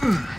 Grenade.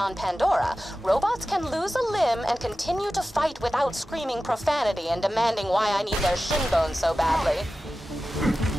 on Pandora, robots can lose a limb and continue to fight without screaming profanity and demanding why I need their shin bones so badly.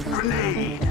Grenade.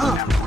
An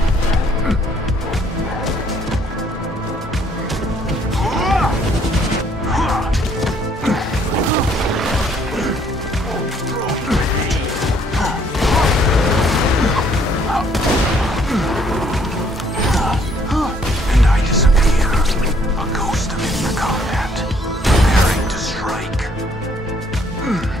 Mm.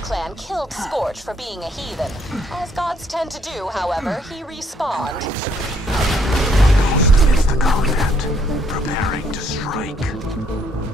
clan killed Scorch for being a heathen. As gods tend to do, however, he respawned. Stiff the Covenant, preparing to strike.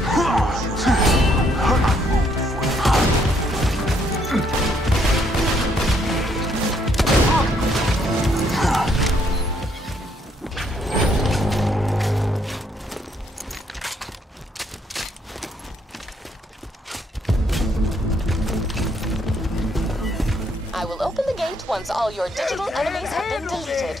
All your digital enemies have been deleted.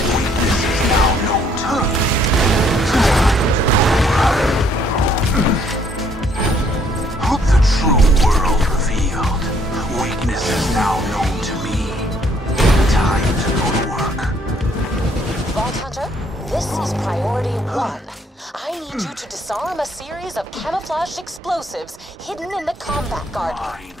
Explosives hidden in the combat garden.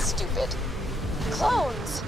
Stupid. Clones!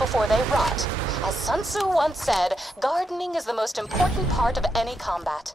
Before they rot. As Sun Tzu once said, gardening is the most important part of any combat.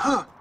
哼。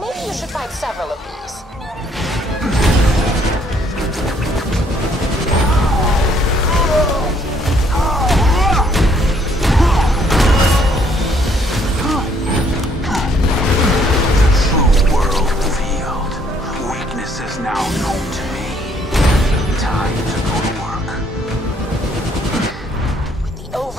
Maybe you should find several of these.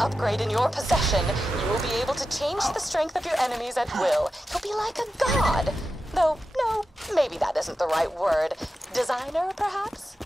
upgrade in your possession, you will be able to change the strength of your enemies at will. You'll be like a god. Though, no, maybe that isn't the right word. Designer, perhaps?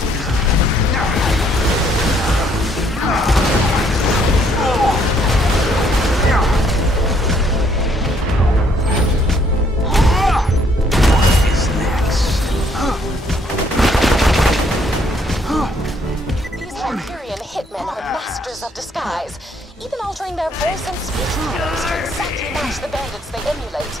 voice and speech patterns to exactly match the bandits they emulate.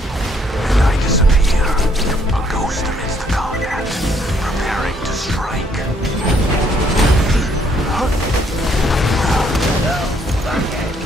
And I disappear. A ghost amidst the combat, preparing to strike. I've read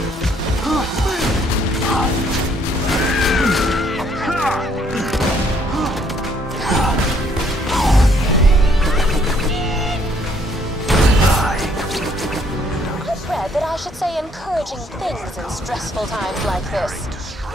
that I should say encouraging things in stressful times like this.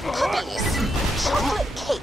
Puppies, chocolate cake,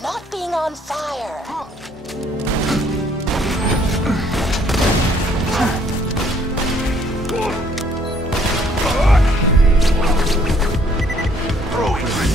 not being on fire. Throwing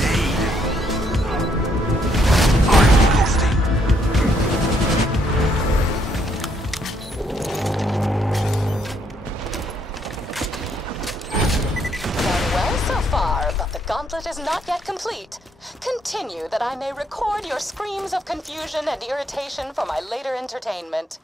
is not yet complete. Continue that I may record your screams of confusion and irritation for my later entertainment.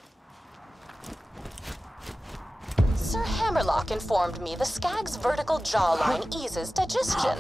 Sir Hammerlock informed me the skag's vertical jawline eases digestion.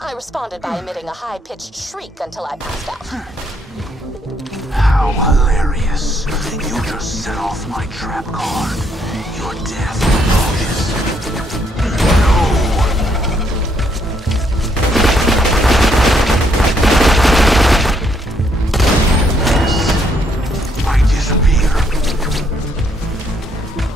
I responded by emitting a high-pitched shriek until I passed out. How hilarious. You just set off my trap card. Your death approaches.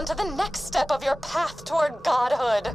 on to the next step of your path toward godhood.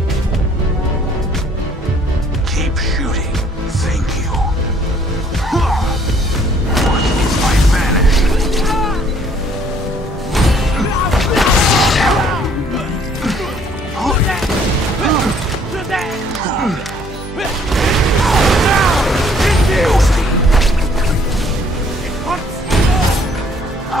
Do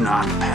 not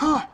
喝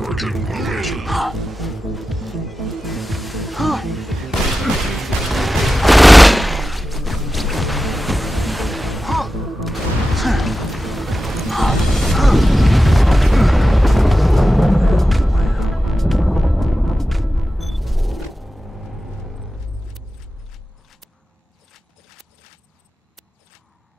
laser. Huh.